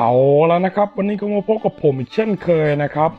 เอาแล้วนะครับ วันนี้ก็มาพบกับผมอีกเช่นเคยนะครับ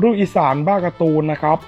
รูปอีสานบ้าการ์ตูนนะครับ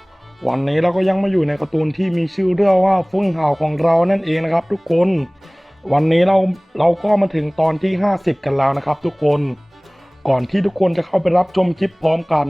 วันนี้เราก็ยังมาอยู่ในการ์ตูนที่มีชื่อเรื่องว่าฟึ่งห่าวของเรานั่นเองนะครับ ทุกคน วันนี้เราเราก็มาถึงตอนที่ 50 กันแล้วนะครับ ทุกคน ก่อนที่ทุกคนจะเข้าไปรับชมคลิปพร้อมกัน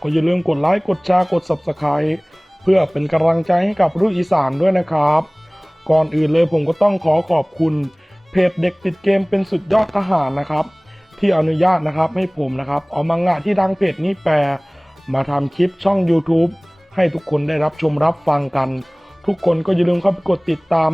ก็อย่าลืมกดไลค์กดแชร์กด Subscribe เพื่อเป็นกำลังใจให้กับรุ่อีสานด้วยนะครับ ก่อนอื่นเลยผมก็ต้องขอขอบคุณเพจเด็กติดเกมเป็นสุดยอดทหารนะครับ ที่อนุญาตนะครับให้ผมนะครับเอามังงะที่ดังเพจนี้แปลมาทำคลิปช่อง YouTube ให้ทุกคนได้รับชมรับฟังกัน ทุกคนก็อย่าลืมเข้าไปกดติดตาม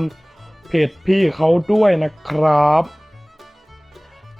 เพจพี่เขาด้วยนะครับ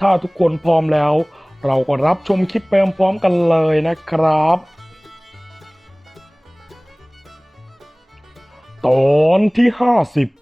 ถ้าทุกคนพร้อมแล้ว เราก็รับชมคลิปไปพร้อมกันเลยนะครับ ตอนที่ 50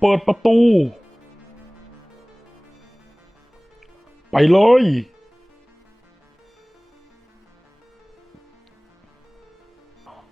เปิดประตู ไปเลย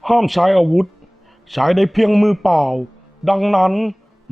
ห้ามใช้อาวุธ ใช้ได้เพียงมือเปล่า ดังนั้น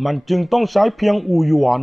มันจึงต้องใช้เพียงอูหยวน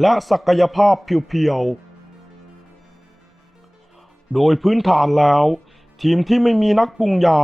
และศักยภาพเพียวๆ โดยพื้นฐานแล้ว ทีมที่ไม่มีนักปรุงยา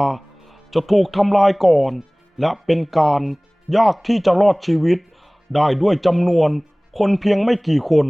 จะถูกทำลายก่อน และเป็นการยากที่จะรอดชีวิต ได้ด้วยจำนวนคนเพียงไม่กี่คน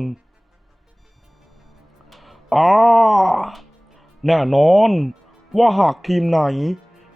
อ่าแน่นอนว่าหากทีมไหน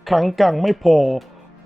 แข็งแกร่งไม่พอ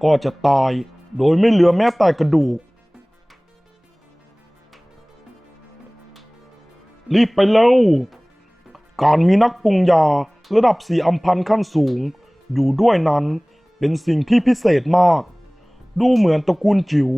ก็จะตายโดยไม่เหลือแม้แต่กระดูก รีบไปเร็ว การมีนักปรุงยาระดับสี่อัมพันธ์ขั้นสูง อยู่ด้วยนั้นเป็นสิ่งที่พิเศษมาก ดูเหมือนตระกูลจิ๋ว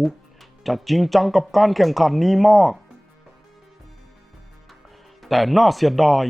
จะจริงจังกับการแข่งขันนี้มาก แต่น่าเสียดาย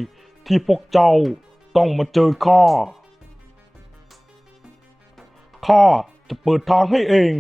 ที่พวกเจ้าต้องมาเจอข้า ข้าจะเปิดทางให้เอง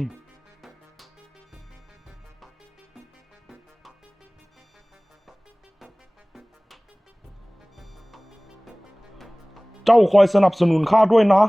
เจ้าคอยสนับสนุนข้าด้วยนะ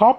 ครับ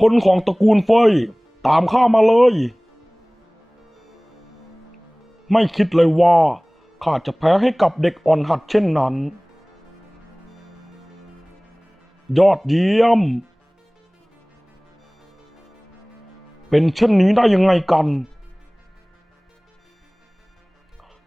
คนของตระกูลเฟยตามข้ามาเลย ไม่คิดเลยว่าข้าจะแพ้ให้กับเด็กอ่อนหัดเช่นนั้น ยอดเยี่ยม เป็นเช่นนี้ได้ยังไงกัน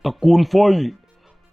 ตระกูลเฟย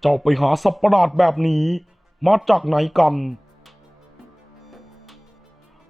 เจ้าไปหาสัประหลาดแบบนี้มาจากไหนกัน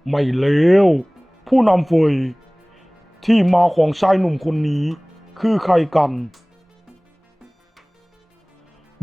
ไม่เลว ผู้นำเฟย ที่มาของชายหนุ่มคนนี้คือใครกัน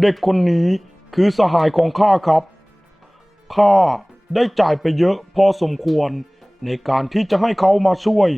เด็กคนนี้คือสหายของข้าครับ ข้าได้จ่ายไปเยอะพอสมควรในการที่จะให้เขามาช่วย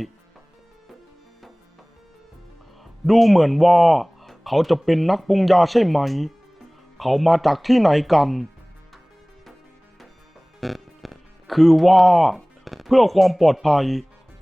ดูเหมือนว่า เขาจะเป็นนักปรุงยาใช่ไหม เขามาจากที่ไหนกัน คือว่า เพื่อความปลอดภัย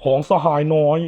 ของสหายน้อย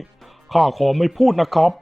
ข้าขอไม่พูดนะครับ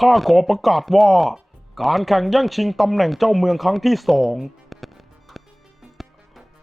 ข้าขอประกาศว่า การแข่งแย่งชิงตำแหน่งเจ้าเมืองครั้งที่สอง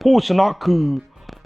ผู้ชนะคือ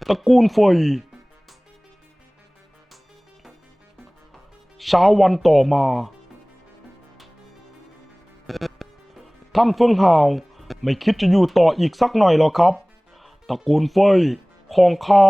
ตระกูลเฟยเช้าวันต่อมา ท่านเฟิงหาว ไม่คิดจะอยู่ต่ออีกสักหน่อยหรอครับ ตระกูลเฟยของข้า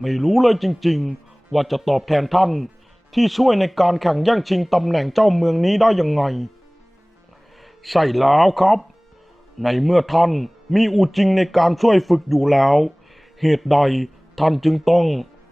ไม่รู้เลยจริง ๆ ว่าจะตอบแทนท่านที่ช่วยในการแข่งแย่งชิงตำแหน่งเจ้าเมืองนี้ได้ยังไง ใช่แล้วครับ ในเมื่อท่านมีอูจริงในการช่วยฝึกอยู่แล้ว เหตุใดท่านจึงต้อง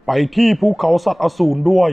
ไปที่ภูเขาสัตว์อสูรด้วย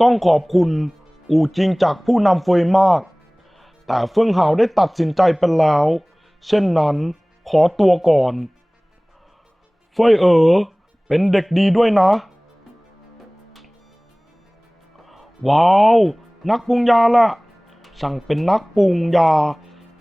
ต้องขอบคุณอูจริงจากผู้นำเฟยมาก แต่เฟิ่งหาวได้ตัดสินใจไปแล้ว เช่นนั้นขอตัวก่อนเฟยเอ๋อเป็นเด็กดีด้วยนะ ว้าว นักปรุงยาละช่งเป็นนักปรุงยา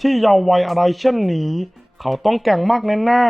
ที่ยาววัยอะไรเช่นนี้ เขาต้องแก่งมากแน่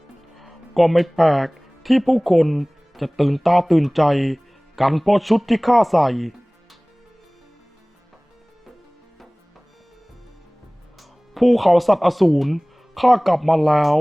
ๆก็ไม่แปลกที่ผู้คนจะตื่นตาตื่นใจ กันเพราะชุดที่ข้าใส่ ภูเขาสัตว์อสูรข้ากลับมาแล้ว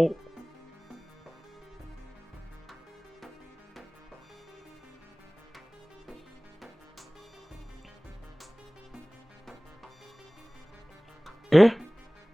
เอ๊ะ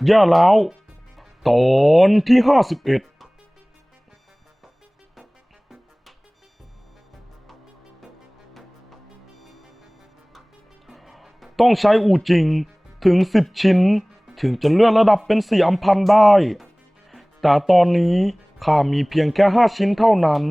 แย่แล้ว ตอนที่ห้าสิบเอ็ดต้องใช้อูจริงถึง10ชิ้น ถึงจะเลื่อนระดับเป็นสี่อัมพันได้ แต่ตอนนี้ข้ามีเพียงแค่5ชิ้นเท่านั้น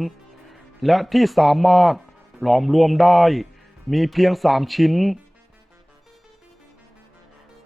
และที่สามารถหลอมรวมได้มีเพียง3ชิ้น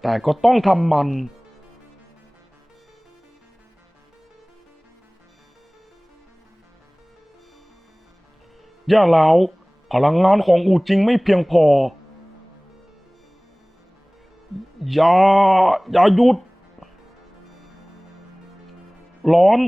แต่ก็ต้องทำมัน ย่าแล้วพลังงานของอูจริงไม่เพียงพอ อย่า อย่าหยุด ร้อน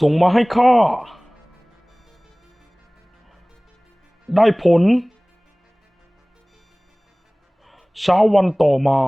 ส่งมาให้ข้า ได้ผล เช้าวันต่อมา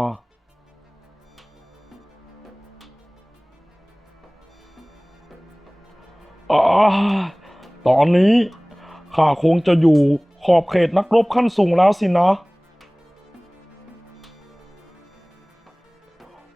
อาตอนนี้ข้าคงจะอยู่ ขอบเขตนักรบขั้นสูงแล้วสินะ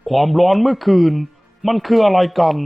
ความร้อนเมื่อคืนมันคืออะไรกัน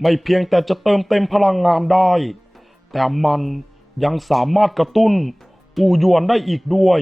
ไม่เพียงแต่จะเติมเต็มพลังงานได้ แต่มันยังสามารถกระตุ้นอูยวนได้อีกด้วย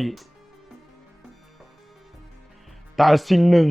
แต่สิ่งหนึ่ง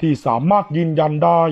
ที่สามารถยืนยันได้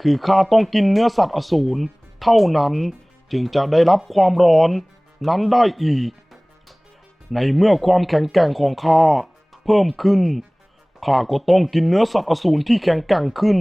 คือข้าต้องกินเนื้อสัตว์อสูรเท่านั้นจึงจะได้รับความร้อนนั้นได้อีก ในเมื่อความแข็งแกร่งของข้าเพิ่มขึ้น ข้าก็ต้องกินเนื้อสัตว์อสูรที่แข็งแกร่งขึ้น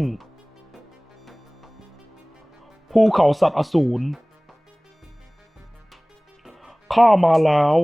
ภูเขาสัตว์อสูร ข้ามาแล้ว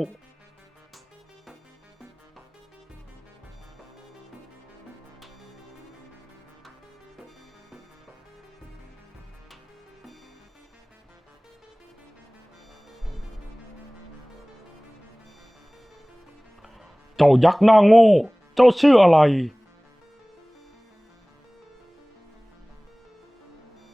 จ้ายักษ์หน้าโง่ เจ้าชื่ออะไร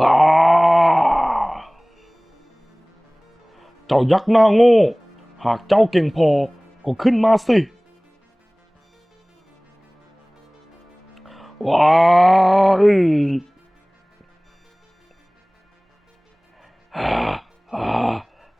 อาเจ้ายักษ์หน้าโง่ หากเจ้าเก่งพอก็ขึ้นมาสิ ว้ายอ่าอา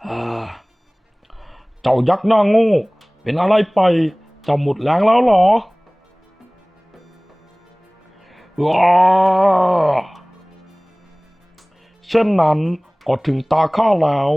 อาเจ้ายักษ์หน้าโง่ เป็นอะไรไปเจ้าหมดแรงแล้วหรอว้าเช่นนั้นก็ถึงตาข้าแล้ว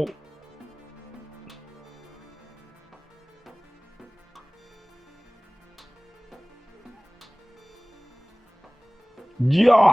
ย่า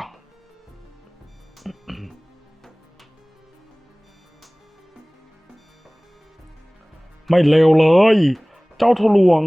ไม่เลวเลย จ้าทะลวง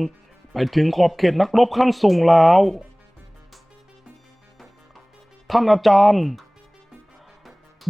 ไปถึงขอบเขตนักรบขั้นสูงแล้ว ท่านอาจารย์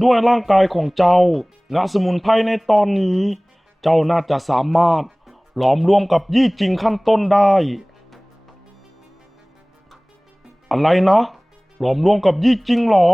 ด้วยร่างกายของเจ้าและสมุนไพรในตอนนี้ เจ้าน่าจะสามารถหลอมรวมกับยี่จริงขั้นต้นได้ อะไรนะ หลอมรวมกับยี่จริงหรอ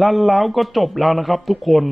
ลันแล้วก็จบแล้วนะครับทุกคน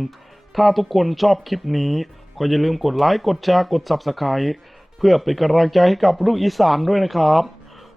ถ้าทุกคนชอบคลิปนี้ ก็อย่าลืมกดไลค์ กดแชร์ กด Subscribe เพื่อเป็นกำลังใจให้กับลูกอีสานด้วยนะครับ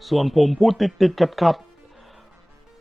ส่วนผมพูดติดติดขัดขัด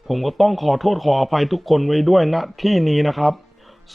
ผมก็ต้องขอโทษขออภัยทุกคนไว้ด้วยณที่นี้นะครับ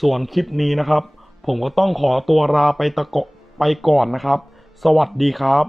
ส่วนคลิปนี้นะครับ ผมก็ต้องขอตัวลาไปตะกะไปก่อนนะครับ สวัสดีครับ